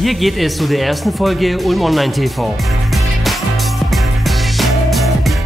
Hier geht es zu der ersten Folge Ulm Online TV.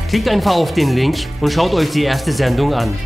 Klickt einfach auf den Link und schaut euch die erste Sendung an.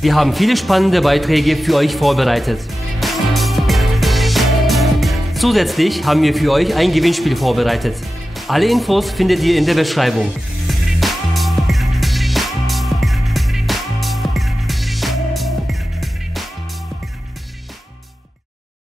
Wir haben viele spannende Beiträge für euch vorbereitet. Zusätzlich haben wir für euch ein Gewinnspiel vorbereitet. Alle Infos findet ihr in der Beschreibung.